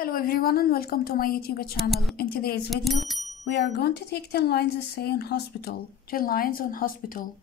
Hello everyone and welcome to my YouTube channel. In today's video, we are going to take 10 lines essay on hospital. 10 lines on hospital.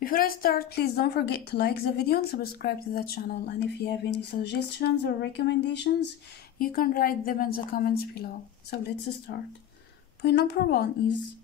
Before I start, please don't forget to like the video and subscribe to the channel. And if you have any suggestions or recommendations, you can write them in the comments below. So let's start. Point number one is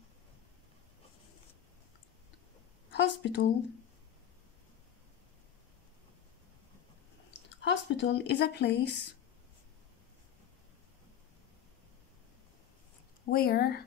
hospital. Hospital is a place where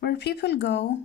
where people go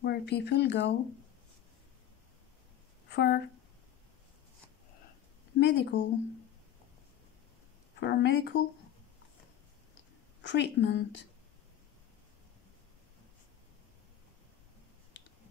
where people go for medical for medical treatment.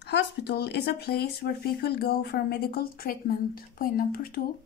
Hospital is a place where people go for medical treatment. Point number two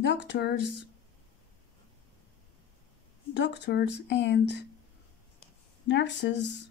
doctors doctors and nurses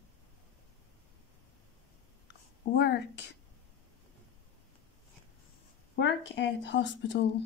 work work at hospital.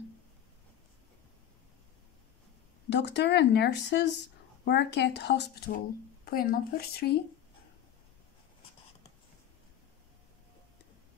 Doctor and nurses work at hospital. Point number three.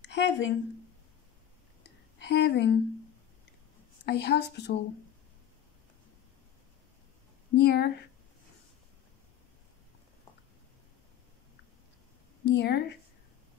Having having a hospital near near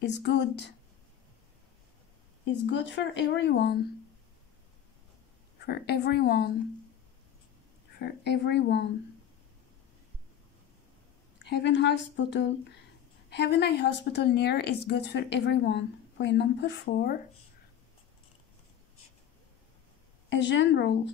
is good is good for everyone for everyone for everyone. Having hospital having a hospital near is good for everyone. Point number four a general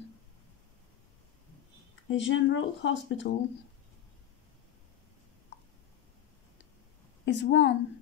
a general hospital is one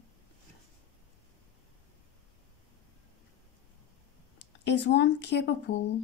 is one capable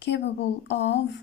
capable of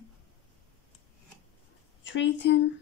treating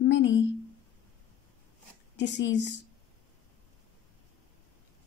many disease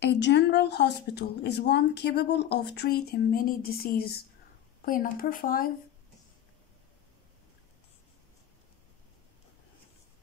a general hospital is one capable of treating many diseases. Point number five.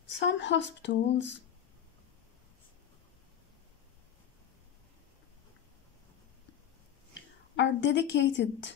Some hospitals are dedicated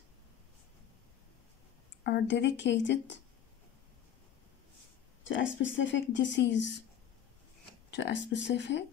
are dedicated to a specific disease to a specific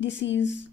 disease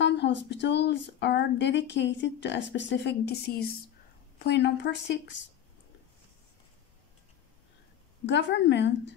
some hospitals are dedicated to a specific disease. Point number six. Government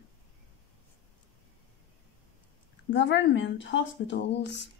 Government hospitals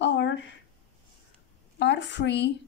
are are free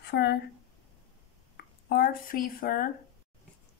for are free for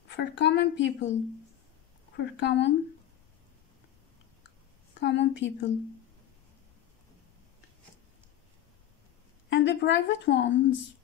for common people for common common people. And the private ones.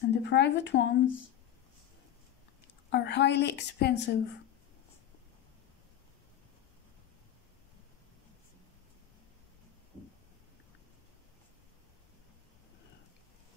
And the private ones are highly expensive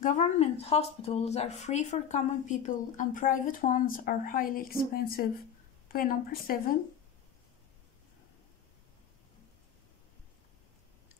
Government hospitals are free for common people and private ones are highly expensive. Point number seven.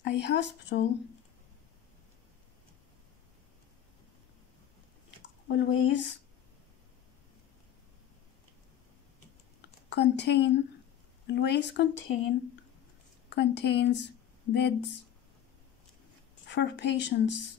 A hospital always contain always contain contains beds for patients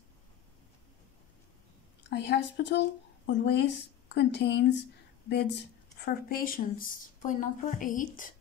a hospital always contains beds for patients. Point number eight.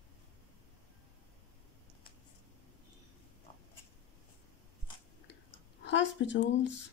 Hospitals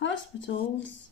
Hospitals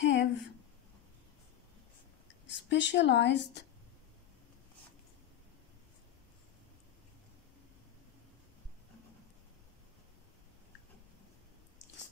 have specialized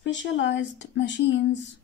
specialized machines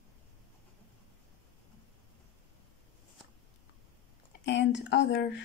and other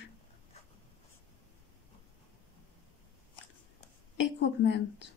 equipment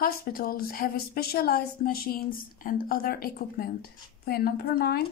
Hospitals have specialized machines and other equipment. Point number nine.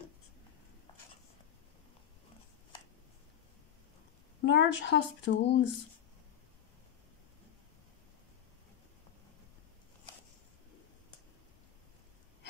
Large hospitals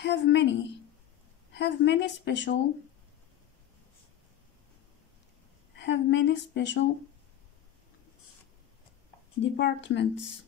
have many have many special have many special departments.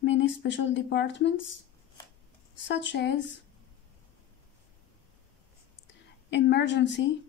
Many special departments such as emergency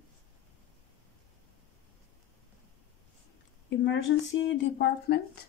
emergency department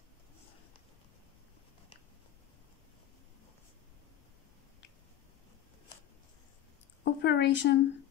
operation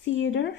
theater.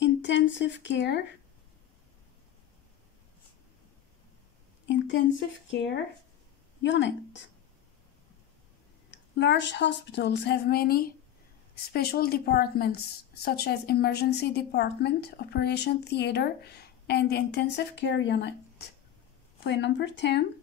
Intensive care. Intensive care. Unit. Large hospitals have many special departments such as emergency department operation theater and the intensive care unit. Point number 10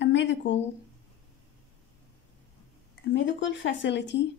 a medical a medical facility.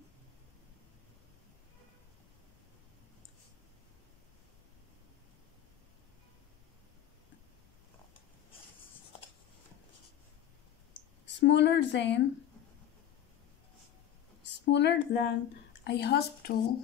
Smaller than smaller than a hospital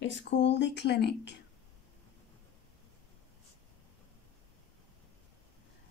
is called a clinic.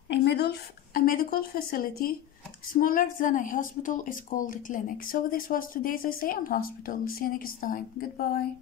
A, middle, a medical facility smaller than a hospital is called a clinic. So this was today's essay on hospital. See you next time. Goodbye.